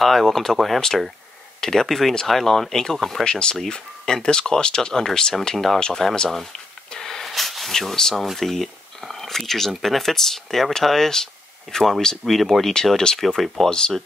Hi, welcome to Awkward Hamster. Today I'll be reviewing this HLYOON ankle compression sleeve, and this costs just under $17 off Amazon. Enjoy some of the features and benefits they advertise. If you want to read it more detail, just feel free to pause it.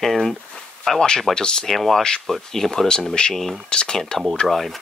And I wash it by just hand wash, but you can put this in the machine, just can't tumble dry.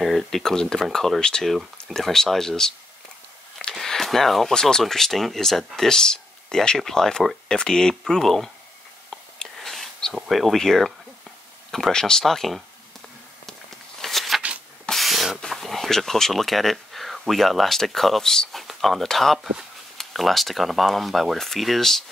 Here it comes in different colors too, and different sizes. Now, what's also interesting is that this they actually apply for FDA approval. So right over here, compression stocking. Here's a closer look at it. We got elastic cuffs on the top, elastic on the bottom by where the feet is.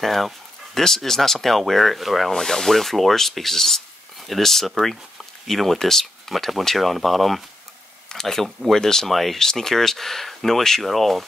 Now, this is not something I'll wear around like uh, wooden floors because it is slippery, even with this my type of material on the bottom. I can wear this in my sneakers, no issue at all.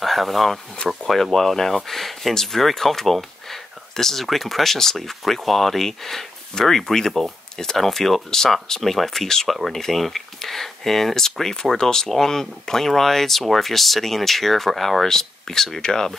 I have it on for quite a while now, and it's very comfortable. This is a great compression sleeve, great quality, very breathable. It's, I don't feel it's not making my feet sweat or anything, and it's great for those long plane rides or if you're sitting in a chair for hours because of your job.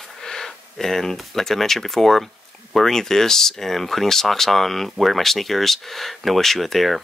And like I mentioned before, wearing this and putting socks on, wearing my sneakers, no issue with there.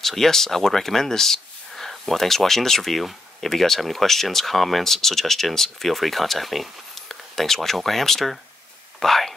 So yes, I would recommend this. Well, thanks for watching this review. If you guys have any questions, comments, suggestions, feel free to contact me. Thanks for watching Awkward Hamster. Bye.